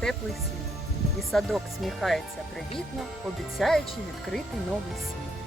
теплий світ. І садок сміхається привітно, обіцяючи відкрити новий світ.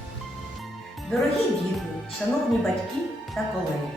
Дорогі діти, шановні батьки та колеги,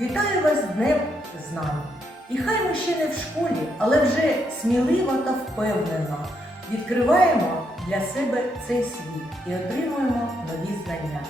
вітаю вас днем з знань. І хай ми ще не в школі, але вже сміливо та впевнено відкриваємо для себе цей світ і отримуємо нові знання.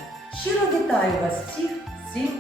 Щиро вітаю вас всіх з цим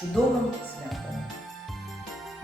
чудовим святом.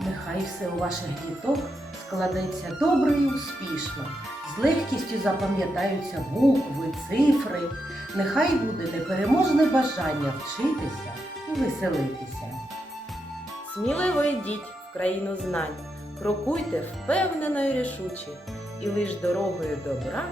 Нехай все у ваших діток складеться добре і успішно, з легкістю запам'ятаються букви, цифри. Нехай буде непереможне бажання вчитися і веселитися. Сміливо йдіть в країну знань, крокуйте впевнено і рішуче, і лиш дорогою добра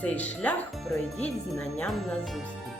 цей шлях пройдіть знанням назустріч.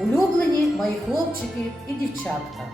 Улюблені мої хлопчики і дівчатка.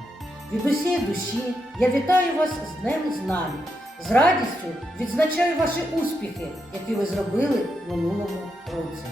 Від усієї душі я вітаю вас з Днем знань. З радістю відзначаю ваші успіхи, які ви зробили в минулому році.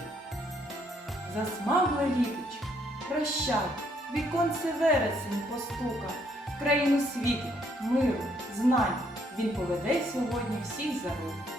Засмагла літочка, прощай, віконце вересень постука, в країну світу, миру, знань. Він поведе сьогодні всіх за руку.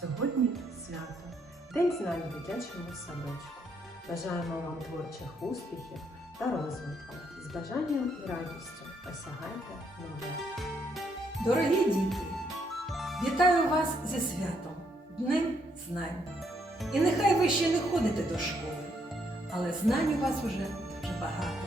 Сьогодні свято, День знань у дитячому садочку. Бажаємо вам творчих успіхів та розвитку. З бажанням і радістю осягайте нове. Дорогі діти, вітаю вас зі святом, Днем знань. І нехай ви ще не ходите до школи, але знань у вас вже дуже багато.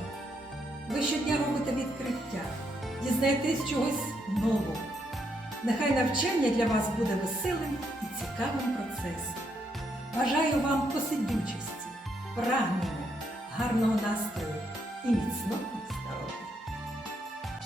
Ви щодня робите відкриття, дізнаєтесь чогось нового. Нехай навчання для вас буде веселим і цікавим процесом. Бажаю вам посидючості, прагнення, гарного настрою і міцного здоров'я.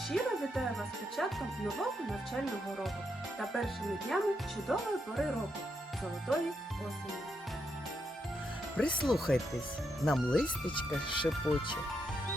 Щиро вітаю вас з початком нового навчального року та першими днями чудової пори року золотої осені. Прислухайтесь, нам листечка шепоче,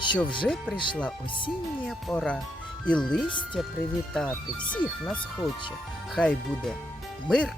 що вже прийшла осіння пора, і листя привітати всіх нас хоче. Хай буде мир,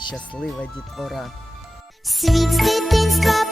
щаслива дітвора. Світ з дитинства.